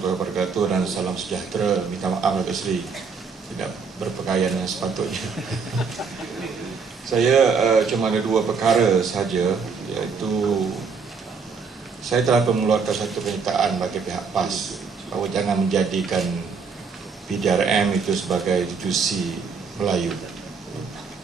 warahmatullahi wabarakatuh dan salam sejahtera. Minta maaf Datuk Seri tidak berpakaian yang sepatutnya. saya uh, cuma ada dua perkara saja iaitu saya telah mengeluarkan satu pernyataan bagi pihak PAS bahawa jangan menjadikan PDRM itu sebagai institusi Melayu.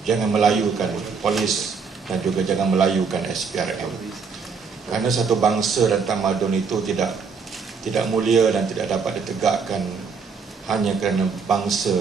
Jangan melayukan polis dan juga jangan melayukan SPRM. Kerana satu bangsa dan tamadun itu tidak tidak mulia dan tidak dapat ditegakkan hanya kerana bangsa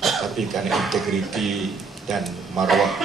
tapi kerana integriti dan maruah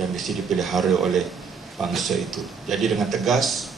yang mesti dipelihara oleh bangsa itu. Jadi dengan tegas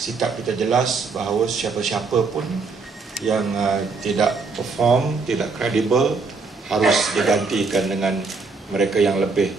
sikap kita jelas bahawa siapa-siapa pun yang uh, tidak perform, tidak kredibel harus digantikan dengan mereka yang lebih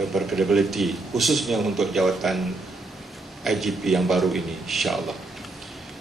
uh, berkredibiliti khususnya untuk jawatan IGP yang baru ini insyaallah.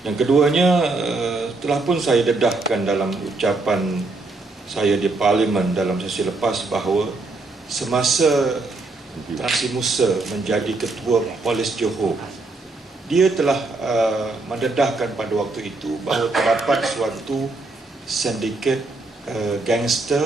Yang keduanya uh, telah pun saya dedahkan dalam ucapan saya di parlimen dalam sesi lepas bahawa semasa Tansi Musa menjadi ketua polis Johor dia telah uh, mendedahkan pada waktu itu bahawa terdapat suatu sindiket uh, gangster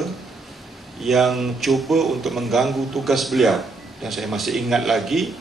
yang cuba untuk mengganggu tugas beliau. Dan saya masih ingat lagi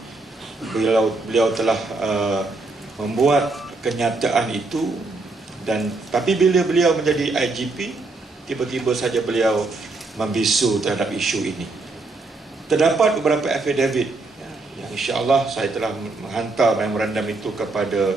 beliau beliau telah uh, membuat kenyataan itu dan tapi bila beliau menjadi IGP tiba-tiba saja beliau membisu terhadap isu ini. Terdapat beberapa affidavit ya, yang insya-Allah saya telah menghantar memorandum itu kepada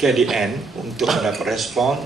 KDN untuk mendapat respon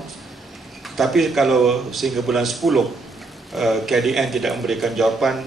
tapi kalau sehingga bulan 10 uh, KDN tidak memberikan jawapan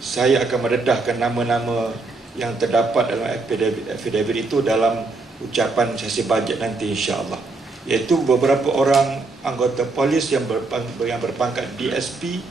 saya akan mendedahkan nama-nama yang terdapat dalam affidavit, affidavit itu dalam ucapan sesi bajet nanti insya-Allah iaitu beberapa orang anggota polis yang berpang, yang berpangkat DSP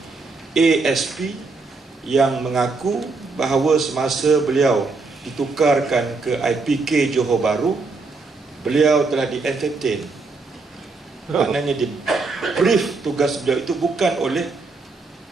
ASP yang mengaku bahawa semasa beliau ditukarkan ke IPK Johor Bahru beliau telah di-entertain oh. maknanya di brief tugas beliau itu bukan oleh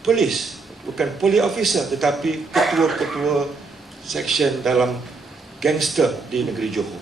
polis bukan police officer tetapi ketua-ketua section dalam gangster di negeri Johor.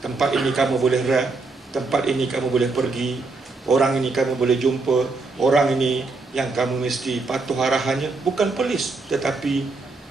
Tempat ini kamu boleh rap, tempat ini kamu boleh pergi, orang ini kamu boleh jumpa, orang ini yang kamu mesti patuh arahannya bukan polis tetapi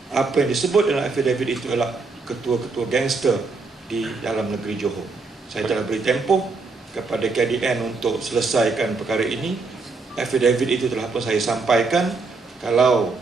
apa yang disebut dalam affidavit itu adalah ketua-ketua gangster di dalam negeri Johor. Saya telah beri tempoh kepada KDN untuk selesaikan perkara ini. Affidavit itu telah pun saya sampaikan kalau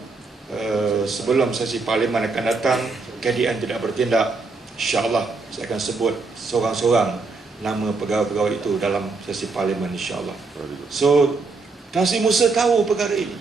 Eh, sebelum sesi parlimen akan datang KDN tidak bertindak insyaallah saya akan sebut seorang-seorang nama pegawai-pegawai itu dalam sesi parlimen insyaallah so Tan Sri Musa tahu perkara ini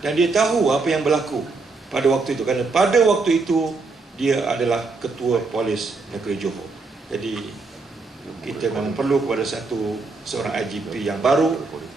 dan dia tahu apa yang berlaku pada waktu itu kerana pada waktu itu dia adalah ketua polis negeri Johor jadi kita memang perlu kepada satu seorang IGP yang baru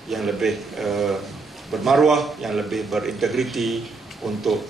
yang lebih uh, bermaruah yang lebih berintegriti untuk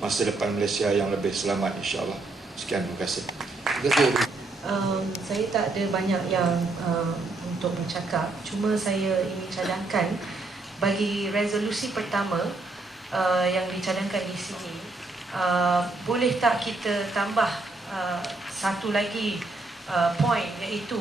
masa depan Malaysia yang lebih selamat insyaAllah. Sekian, terima kasih. Um, saya tak ada banyak yang uh, untuk bercakap. Cuma saya ingin cadangkan bagi resolusi pertama uh, yang dicadangkan di sini, uh, boleh tak kita tambah uh, satu lagi uh, point iaitu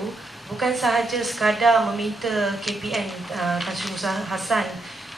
bukan sahaja sekadar meminta KPN uh, Tan Sri Musa Hassan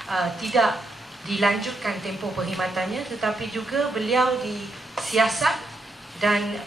uh, tidak dilanjutkan tempoh perkhidmatannya tetapi juga beliau disiasat dan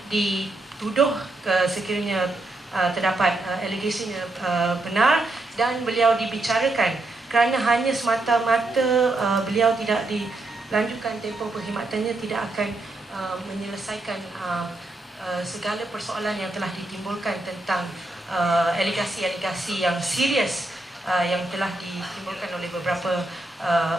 dituduh ke sekiranya uh, terdapat uh, allegation uh, benar dan beliau dibicarakan kerana hanya semata-mata uh, beliau tidak dilanjutkan tempoh perkhidmatannya tidak akan uh, menyelesaikan uh, uh, segala persoalan yang telah ditimbulkan tentang uh, alegasi-alegasi yang serius uh, yang telah ditimbulkan oleh beberapa uh,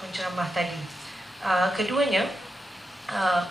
penceramah tadi. Uh, keduanya, uh,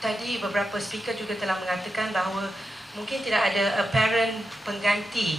tadi beberapa speaker juga telah mengatakan bahawa mungkin tidak ada apparent pengganti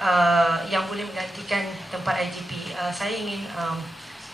uh, yang boleh menggantikan tempat IGP. Uh, saya ingin um,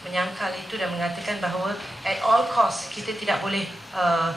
menyangkal itu dan mengatakan bahawa at all cost kita tidak boleh uh,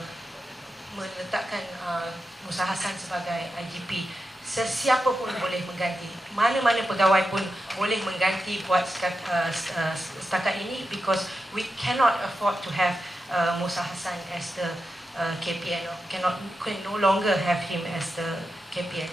meletakkan uh, Musa sebagai IGP sesiapa pun boleh mengganti mana-mana pegawai pun boleh mengganti buat uh, uh, setakat ini because we cannot afford to have uh, Musa Hassan as the uh, KPN cannot can no longer have him as the KPN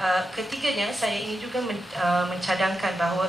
uh, ketiganya saya ingin juga men, uh, mencadangkan bahawa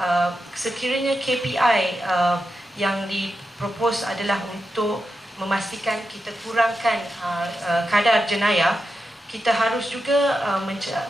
uh, sekiranya KPI uh, yang dipropos adalah untuk memastikan kita kurangkan uh, uh, kadar jenayah, kita harus juga uh,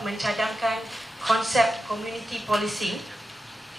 mencadangkan konsep community policing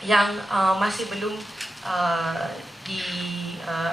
yang uh, masih belum uh,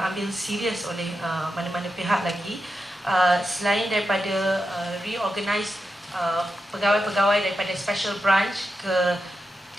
diambil uh, serius oleh uh, mana-mana pihak lagi. Uh, selain daripada uh, reorganize uh, pegawai-pegawai daripada special branch ke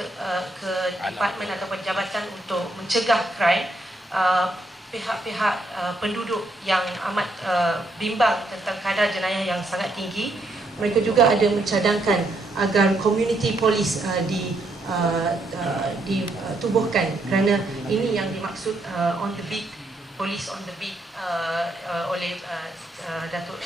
uh, ke department ataupun jabatan untuk mencegah crime uh, pihak-pihak uh, penduduk yang amat uh, bimbang tentang kadar jenayah yang sangat tinggi mereka juga ada mencadangkan agar community police uh, di uh, uh, ditubuhkan kerana ini yang dimaksud uh, on the beat police on the beat uh, uh, oleh uh, uh, Datuk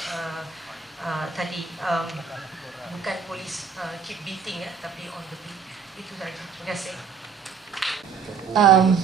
uh, uh, tadi. Um, bukan polis uh, keep beating ya tapi on the beat. Itu saja. Terima kasih. Um,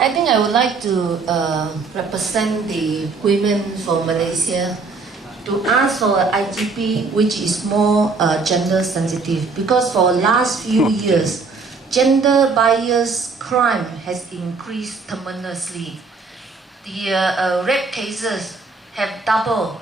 I think I would like to uh, represent the women from Malaysia to ask for IGP which is more uh, gender sensitive. Because for last few years gender bias crime has increased tremendously. The uh, uh, rape cases have doubled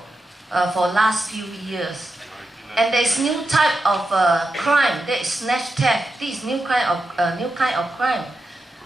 uh, for last few years. And there's new type of uh, crime, that is snatch theft. This is new kind of new kind of crime.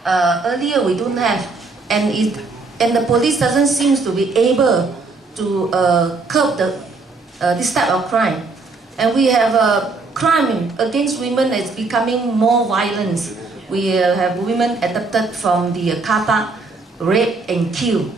Earlier we don't have, and it and the police doesn't seem to be able to curb the, this type of crime. And we have a crime against women is becoming more violent. We have women adopted from the car park, raped and kill.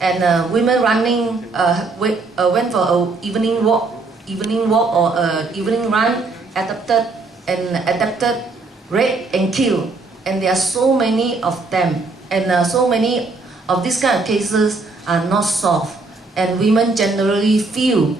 And uh, women running, uh, went, uh, went for an evening walk, evening walk or uh, evening run, adapted and adopted, raped and kill. And there are so many of them. And uh, so many of these kind of cases are not solved and women generally feel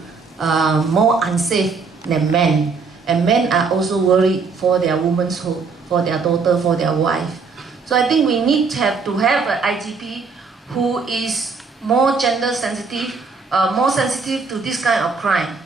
more unsafe than men. And men are also worried for their woman's home, for their daughter, for their wife. So I think we need to have to have an IGP who is more gender sensitive, uh, more sensitive to this kind of crime.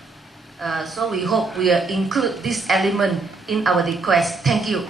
Uh, so we hope we include this element in our request. Thank you.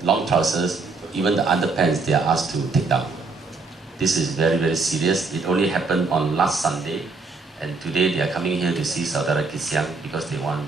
Long trousers, even the underpants, they are asked to take down. This is very, very serious. It only happened on last Sunday, and today they are coming here to see Saudara Kisiang because they want,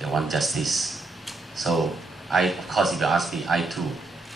they want justice. So, I, of course, if you ask me, I too,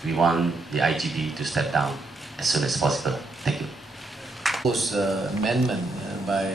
we want the IGB to step down as soon as possible. Thank you. Post uh, amendment uh, by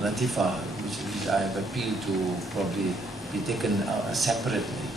Latifa, which, which I have appealed to probably be taken uh, separately.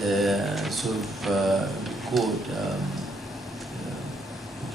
The sort of uh, court um,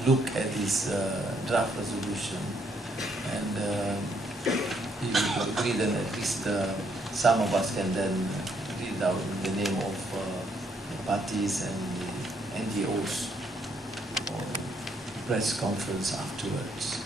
look at this uh, draft resolution and uh, you agree then at least uh, some of us can then read out the name of uh, the parties and the NGOs or press conference afterwards.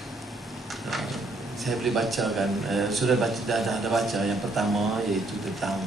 Uh, saya boleh bacakan, uh, sudah baca, dah, dah, dah baca. Yang pertama iaitu tentang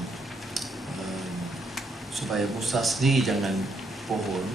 uh, supaya Musa sendiri jangan pohon.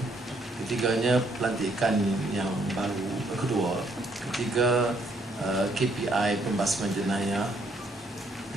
Ketiganya pelantikan yang baru kedua. Ketiga uh, KPI pembasman jenayah.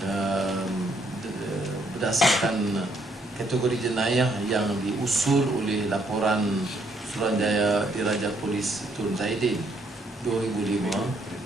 Um, berdasarkan kategori jenayah yang diusul oleh laporan Suruhanjaya Diraja Polis Tun Zaidin 2005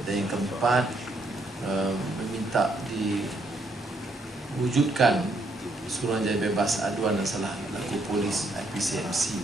dan yang keempat um, meminta diwujudkan Suruhanjaya Bebas Aduan dan Salah Laku Polis IPCMC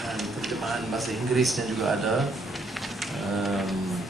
dan terjemahan bahasa Inggerisnya juga ada. Um,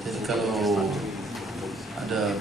jadi kalau ada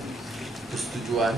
persetujuan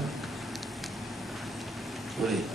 boleh.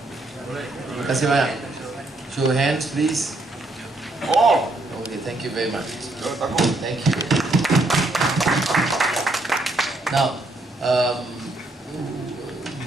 Terima kasih banyak. Show hands please. Oh. Okay, thank you very much. Thank you. Now, um,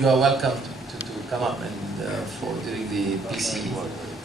you are welcome to, to, to come up and uh, for during the PC.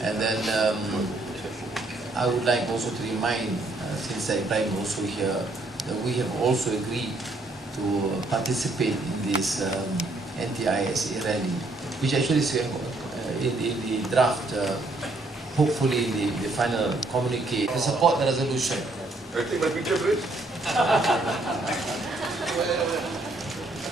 And then um, I would like also to remind, uh, since Ibrahim also here, that we have also agreed to participate in this um, anti-ISA rally, which actually is uh, in, in the draft, uh, hopefully in the, the final communique, to support the resolution. I take my picture, please.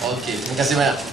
Okey, terima kasih banyak.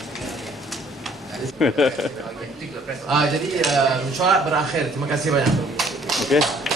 Ah, jadi uh, mesyuarat berakhir. Terima kasih banyak. Okey.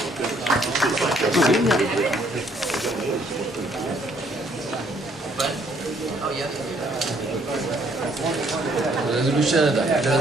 Resolution ada tak? Ada.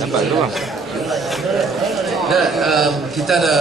Nampak tu bang. Dan, um, kita ada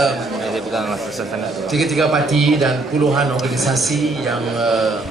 lah tiga-tiga parti dan puluhan organisasi yang uh,